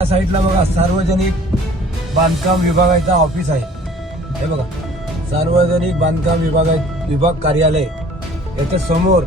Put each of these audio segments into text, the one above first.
या साईडला बघा सार्वजनिक बांधकाम विभागाचा ऑफिस आहे. हे बघा सार्वजनिक बांधकाम विभागा विभाग कार्यालय. याच्या समोर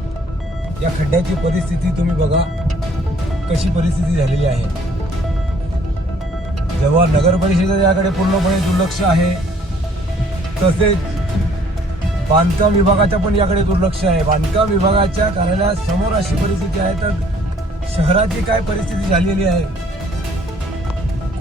या खड्ड्याची परिस्थिती तुम्ही बघा कशी परिस्थिती झालेली आहे. जेव्हा नगर परिषदेच्या याकडे पूर्णपणे दुर्लक्ष आहे तसेच बांधकाम विभागाच्या पण याकडे दुर्लक्ष आहे. बांधकाम विभागाच्या कार्यालयासमोर अशी परिस्थिती आहे तर शहराची काय परिस्थिती झालेली आहे?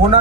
कोणा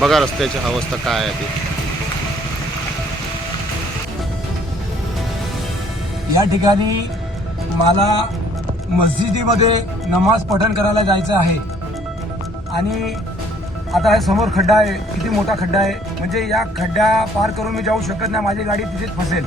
बघा रस्त्याची अवस्था काय आहे ती. या ठिकाणी मला मस्जिदीमध्ये नमाज पठण करायला जायचं आहे. आणि आता हे समोर खड्डा आहे किती मोठा खड्डा आहे. म्हणजे या खड्डा पार करून मी जाऊ शकत नाही माझी गाडी तिथेच फसेल.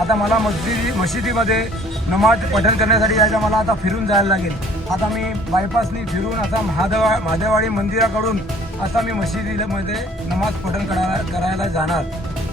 आता मला मस्जिदी मशिदीमध्ये नमाज पठण करण्यासाठी यायचं मला आता फिरून जायला लागेल. आता मी बायपासनी फिरून आता महादेवा महादेवाडी मंदिराकडून आता मी मशिदीमध्ये नमाज पठण करायला करायला जाणार.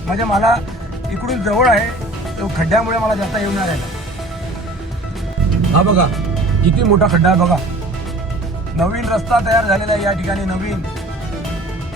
म्हणजे मला इकडून जवळ आहे तो खड्ड्यामुळे मला जाता येऊन नाही. राहिला हा बघा किती मोठा खड्डा आहे बघा. नवीन रस्ता तयार झालेला आहे या ठिकाणी नवीन.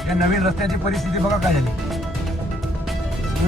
या नवीन रस्त्याची परिस्थिती बघा काय झाली.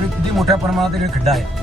किती मोठ्या प्रमाणात इकडे खड्डा आहे.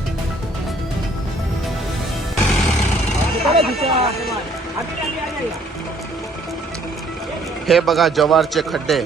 हे बघा जवारचे खड्डे.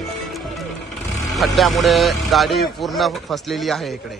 खड्ड्यामुळे गाडी पूर्ण फसलेली आहे इकडे.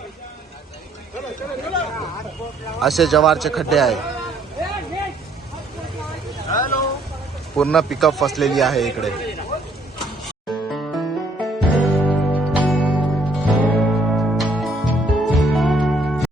असे जवारचे खड्डे आहे पूर्ण पिकअप फसलेली आहे इकडे.